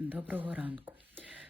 Доброго ранку.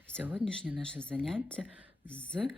Сьогоднішнє наше заняття з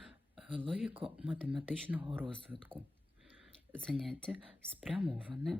логіко-математичного розвитку. Заняття спрямоване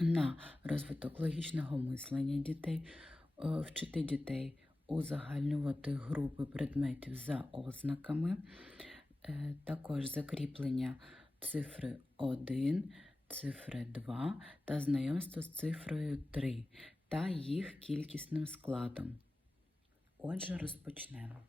на розвиток логічного мислення дітей, е, вчити дітей узагальнювати групи предметів за ознаками, е, також закріплення цифри 1, цифри 2 та знайомство з цифрою 3 та їх кількісним складом. Отже, розпочнемо.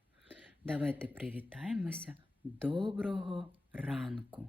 Давайте привітаємося. Доброго ранку!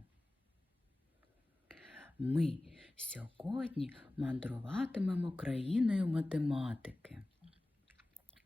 Ми сьогодні мандруватимемо країною математики.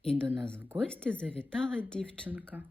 І до нас в гості завітала дівчинка.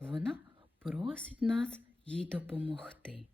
Вона просить нас їй допомогти.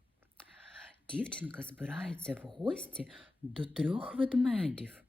Дівчинка збирається в гості до трьох ведмедів,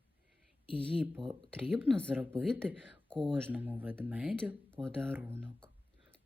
їй потрібно зробити кожному ведмедю подарунок.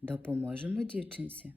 Допоможемо дівчинці.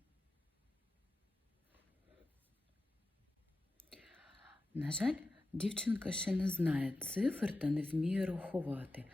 На жаль, дівчинка ще не знає цифр та не вміє рахувати.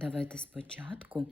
Давайте спочатку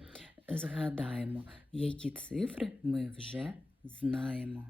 згадаємо, які цифри ми вже знаємо.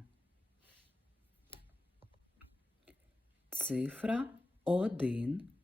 Цифра 1.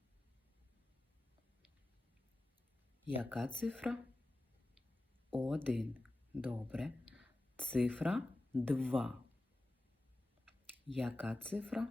Яка цифра? 1. Добре. Цифра 2. Яка цифра?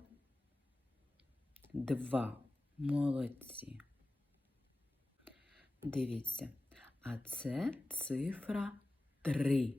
2. Молодці. Дивіться. А це цифра 3.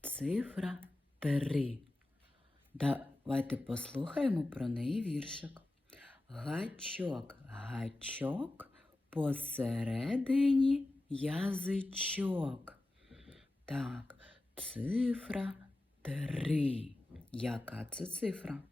Цифра 3. Давайте послухаємо про неї віршик. Гачок, гачок, посередині язичок. Так, цифра 3. Яка це цифра?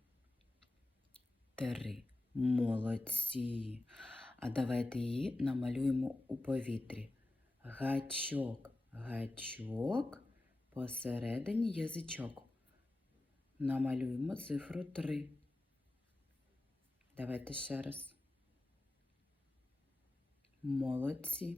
3. Молодці. А давайте її намалюємо у повітрі. Гачок, гачок, посередині язичок. Намалюємо цифру 3. Давайте ще раз. Молодці.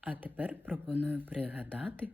А тепер пропоную пригадати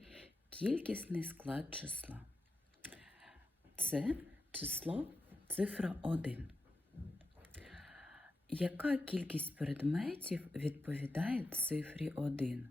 кількісний склад числа. Це число цифра 1. Яка кількість предметів відповідає цифрі 1?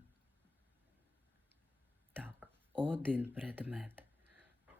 Так, один предмет.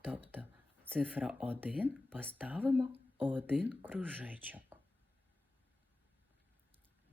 Тобто цифра 1 поставимо один кружечок.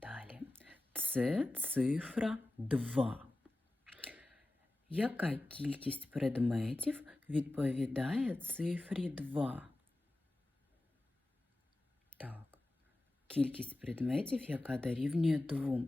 Далі. Це цифра 2. Яка кількість предметів відповідає цифрі 2? Так, кількість предметів, яка дорівнює 2.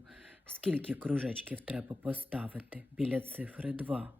Скільки кружечків треба поставити біля цифри 2?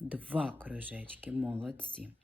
Два кружечки, молодці.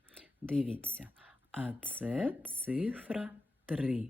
Дивіться, а це цифра 3.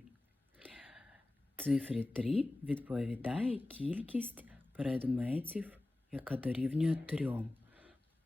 Цифрі 3 відповідає кількість предметів, яка дорівнює 3.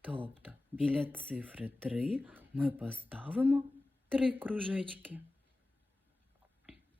Тобто біля цифри 3 ми поставимо 3 кружечки.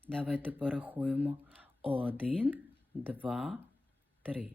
Давайте порахуємо 1, 2, 3.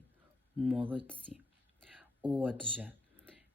Молодці. Отже,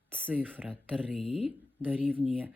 цифра 3 дорівнює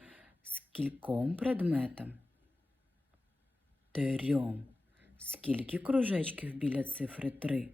скільком предметам? Трьом. Скільки кружечків біля цифри 3?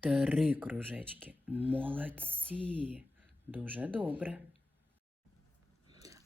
Три кружечки. Молодці. Дуже добре.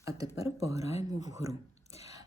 А тепер пограємо в гру.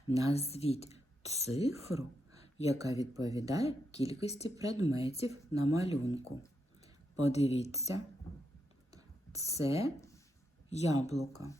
Назвіть цифру, яка відповідає кількості предметів на малюнку. Подивіться, це яблука.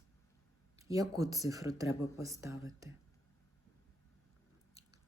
Яку цифру треба поставити?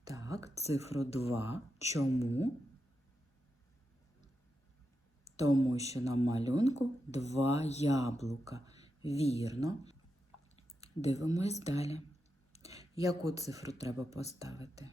Так, цифру 2. Чому? Тому що на малюнку два яблука. Вірно. Дивимось далі. Яку цифру треба поставити?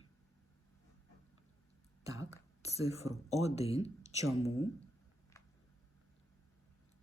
Так, цифру 1. Чому?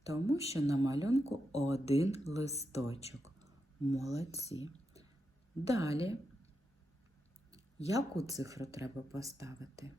Тому що на малюнку один листочок. Молодці. Далі. Яку цифру треба поставити?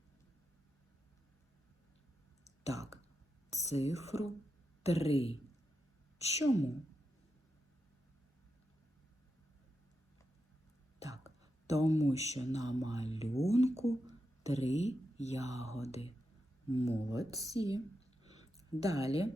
Так, цифру 3. Чому? Так, тому що на малюнку три ягоди. Молодці. Далі,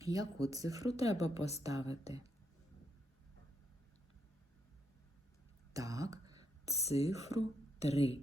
яку цифру треба поставити? Так, цифру 3.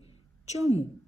Чому?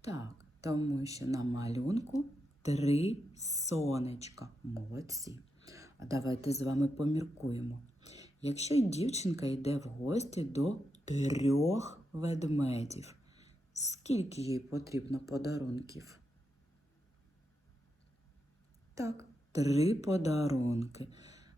Так, тому що на малюнку три сонечка. Молодці. А давайте з вами поміркуємо. Якщо дівчинка йде в гості до трьох ведмедів, скільки їй потрібно подарунків? Так, три подарунки.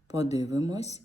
Подивимось.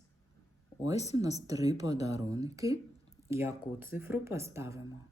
Ось у нас три подарунки. Яку цифру поставимо?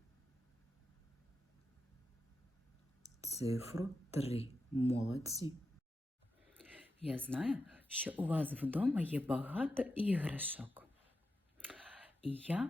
Цифру 3. Молодці. Я знаю, що у вас вдома є багато іграшок. І я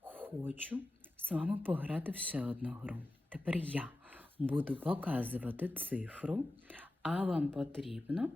хочу з вами пограти в ще одну гру. Тепер я буду показувати цифру, а вам потрібно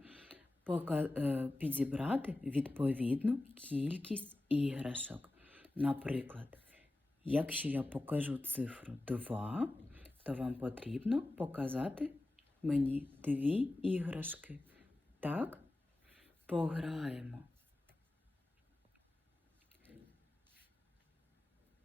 підібрати відповідну кількість іграшок. Наприклад, якщо я покажу цифру 2, то вам потрібно показати мені дві іграшки. Так? Пограємо.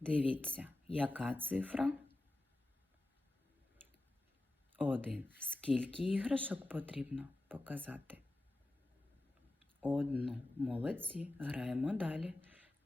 Дивіться, яка цифра? Один. Скільки іграшок потрібно показати? Одну. Молодці. Граємо далі.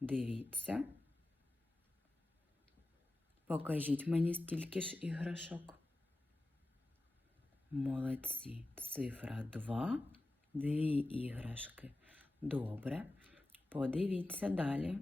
Дивіться. Покажіть мені стільки ж іграшок. Молодці. Цифра 2. Дві іграшки. Добре. Подивіться далі.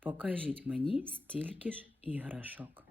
Покажіть мені стільки ж іграшок.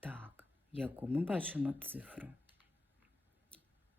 Так, яку ми бачимо цифру?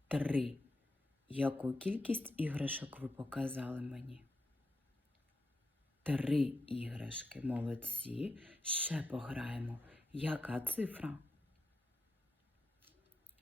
Три. Яку кількість іграшок ви показали мені? Три іграшки. Молодці. Ще пограємо. Яка цифра?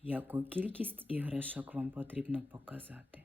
Яку кількість іграшок вам потрібно показати?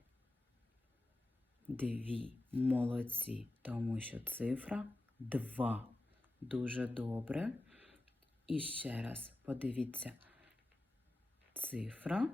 Дві. Молодці, тому що цифра 2. Дуже добре. І ще раз подивіться. Цифра.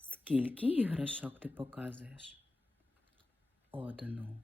Скільки іграшок ти показуєш? Одну.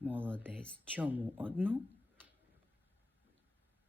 Молодець. Чому одну?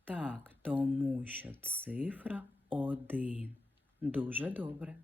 Так, тому що цифра 1. Дуже добре.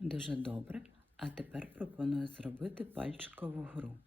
Дуже добре. А тепер пропоную зробити пальчикову гру.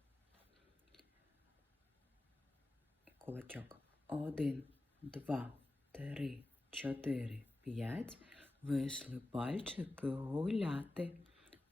Кулачок. Один, два, три, чотири, п'ять. Вийшли пальчики гуляти.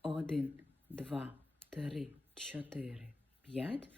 Один, два, три, чотири, п'ять.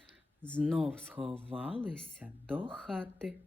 Знов сховалися до хати.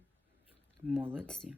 Молодці.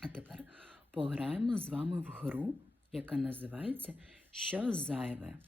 А тепер пограємо з вами в гру, яка називається Що зайве.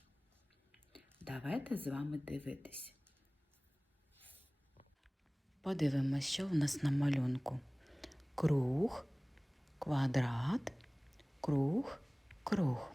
Давайте з вами дивитись. Подивимось, що в нас на малюнку. Круг, квадрат, круг, круг.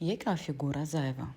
Яка фігура зайва?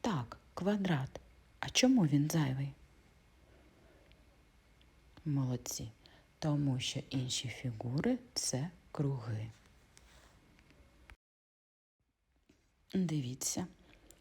Так, квадрат. А чому він зайвий? Молодці. Тому що інші фігури це круги. Дивіться.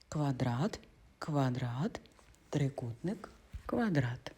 Квадрат, квадрат, трикутник, квадрат.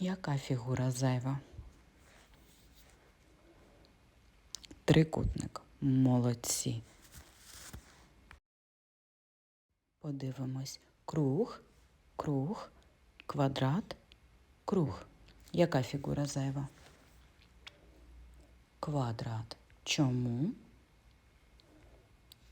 Яка фігура зайва? Трикутник. Молодці. Подивимось. Круг, круг, квадрат, круг. Яка фігура зайва? Квадрат. Чому?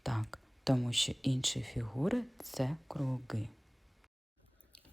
Так, тому що інші фігури це круги.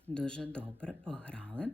Дуже добре пограли.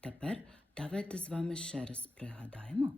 Тепер давайте з вами ще раз пригадаємо,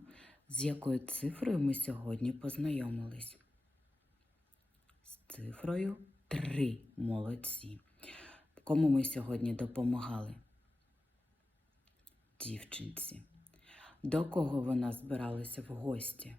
з якою цифрою ми сьогодні познайомились. З цифрою 3. Молодці. Кому ми сьогодні допомагали? Дівчинці. До кого вона збиралася в гості?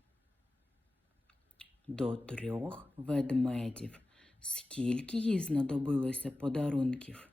До трьох ведмедів. Скільки їй знадобилося подарунків?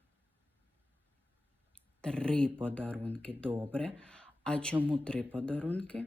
Три подарунки. Добре. А чому три подарунки?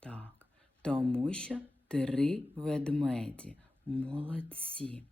Так, тому що три ведмеді. Молодці.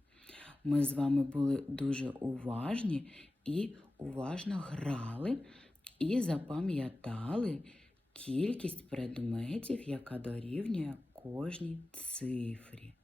Ми з вами були дуже уважні і уважно грали і запам'ятали кількість предметів, яка дорівнює кожній цифрі.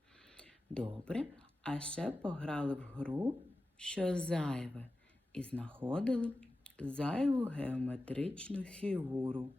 Добре, а ще пограли в гру, що зайве, і знаходили зайву геометричну фігуру.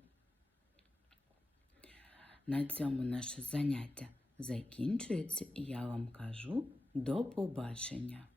На цьому наше заняття закінчується, і я вам кажу до побачення.